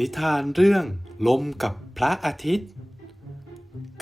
นิทานเรื่องลมกับพระอาทิตย์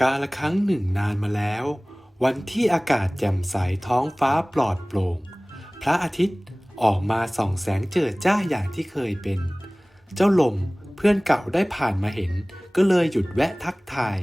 กาลครั้งหนึ่งนานมาแล้ว วันที่อากาศแจ่มใสท้องฟ้าปลอดโปร่ง พระอาทิตย์ออกมาส่องแสงเจิดจ้าอย่างที่เคยเป็น เจ้าลมเพื่อนเก่าได้ผ่านมาเห็น ก็เลยหยุดแวะทักทาย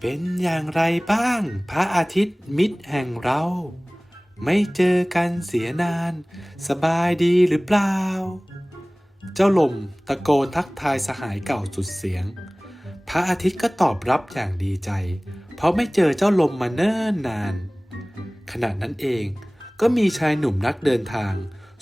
เป็นอย่างไรบ้าง พระอาทิตย์มิตรแห่งเรา ไม่เจอกันเสียนาน สบายดีหรือเปล่า เจ้าลมตะโกนทักทายสหายเก่าสุดเสียง พระอาทิตย์ก็ตอบรับอย่างดีใจ เพราะไม่เจอเจ้าลมมาเนิ่นนาน ขณะนั้นเองก็มีชายหนุ่มนักเดินทาง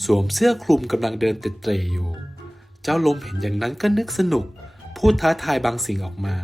สวมเสื้อคลุมกำลังเดินเตะเตร่อยู่ เจ้าลมเห็นอย่างนั้นก็นึกสนุก พูดท้าทายบางสิ่งออกมา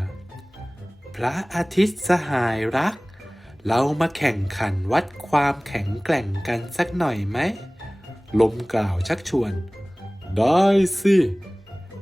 พระอาทิตย์สหายรัก เรามาแข่งขันวัดความแข็งแกร่งกันสักหน่อยไหม ลมกล่าวชักชวน ได้สิ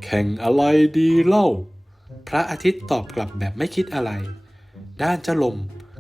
แข่งอะไรดีเล่า พระอาทิตย์ตอบกลับแบบไม่คิดอะไร ด้านเจ้าลม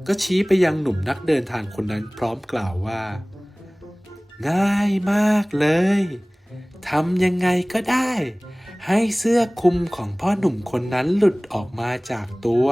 ก็ชี้ไปยังหนุ่มนักเดินทางคนนั้นพร้อมกล่าวว่า ง่ายมากเลยทำยังไงก็ได้ ให้เสื้อคลุมของพ่อหนุ่มคนนั้นหลุดออกมาจากตัว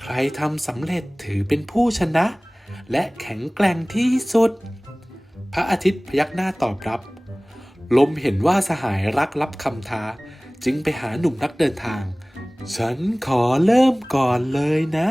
ใครทำสำเร็จถือเป็นผู้ชนะ และแข็งแกร่งที่สุด พระอาทิตย์พยักหน้าตอบรับ ลมเห็นว่าสหายรักรับคำท้า จึงไปหาหนุ่มนักเดินทาง ฉันขอเริ่มก่อนเลยนะ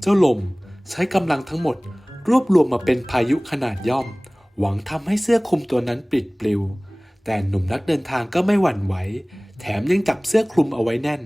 เจ้าลมใช้กำลังทั้งหมด รวบรวมมาเป็นพายุขนาดย่อม หวังทำให้เสื้อคลุมตัวนั้นปลิดปลิว แต่หนุ่มนักเดินทางก็ไม่หวั่นไหว แถมยังจับเสื้อคลุมเอาไว้แน่น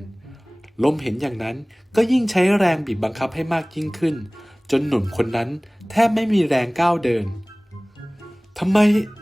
ลมเห็นอย่างนั้นก็ยิ่งใช้แรงบีบบังคับให้มากยิ่งขึ้น จนหนุ่มคนนั้นแทบไม่มีแรงก้าวเดิน ทำไม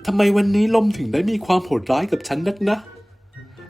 ทำไมวันนี้ลมถึงได้มีความโหดร้ายกับฉันนักนะ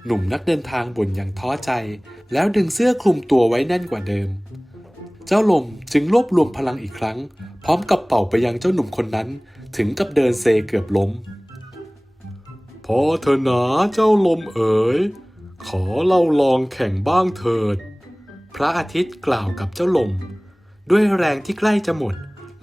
หนุ่มนักเดินทางบ่นอย่างท้อใจ แล้วดึงเสื้อคลุมตัวไว้แน่นกว่าเดิม เจ้าลมจึงรวบรวมพลังอีกครั้ง พร้อมกับเป่าไปยังเจ้าหนุ่มคนนั้น ถึงกับเดินเซเกือบล้ม พอเถอะนะเจ้าลมเอ๋ย ขอเล่าลองแข่งบ้างเถิด พระอาทิตย์กล่าวกับเจ้าลม ด้วยแรงที่ใกล้จะหมด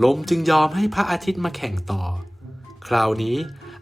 ลมจึงยอมให้พระอาทิตย์มาแข่งต่อ คราวนี้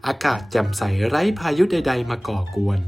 อากาศแจ่มใสไร้พายุใด ๆ มาก่อกวน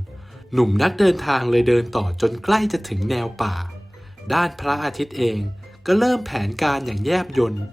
หนุ่มนักเดินทางเลยเดินต่อจนใกล้จะถึงแนวป่า ด้านพระอาทิตย์เองก็เริ่มแผนการอย่างแยบยนต์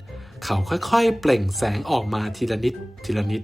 เขาค่อยๆ เปล่งแสงออกมาทีละนิดทีละนิด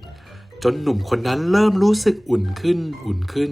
จนหนุ่มคนนั้นเริ่มรู้สึกอุ่นขึ้นอุ่นขึ้น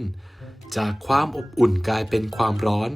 จากความอบอุ่นกลายเป็นความร้อน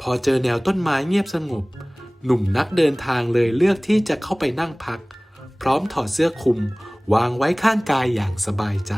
พอเจอแนวต้นไม้เงียบสงบ หนุ่มนักเดินทางเลยเลือกที่จะเข้าไปนั่งพัก พร้อมถอดเสื้อคลุม วางไว้ข้างกายอย่างสบายใจ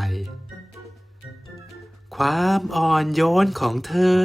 ความอ่อนโยนของเธอ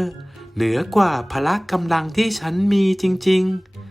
เหนือกว่าพละกำลังที่ฉันมีจริง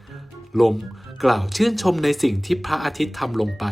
ๆ ลมกล่าวชื่นชมในสิ่งที่พระอาทิตย์ทำลงไป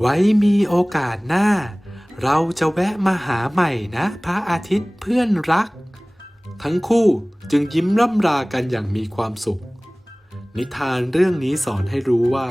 ไว้มีโอกาสหน้า เราจะแวะมาหาใหม่นะ พระอาทิตย์เพื่อนรัก ทั้งคู่จึงยิ้มร่ำรากันอย่างมีความสุข นิทานเรื่องนี้สอนให้รู้ว่า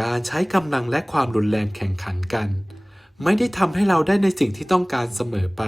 การใช้กำลังและความรุนแรงแข่งขันกัน ไม่ได้ทำให้เราได้ในสิ่งที่ต้องการเสมอไป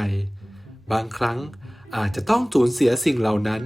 บางครั้งอาจจะต้องสูญเสียสิ่งเหล่านั้น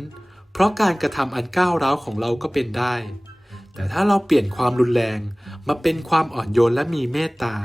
เพราะการกระทำอันก้าวร้าวของเราก็เป็นได้ แต่ถ้าเราเปลี่ยนความรุนแรงมาเป็นความอ่อนโยนและมีเมตตา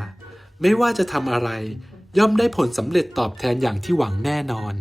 ไม่ว่าจะทำอะไร ย่อมได้ผลสำเร็จตอบแทนอย่างที่หวังแน่นอน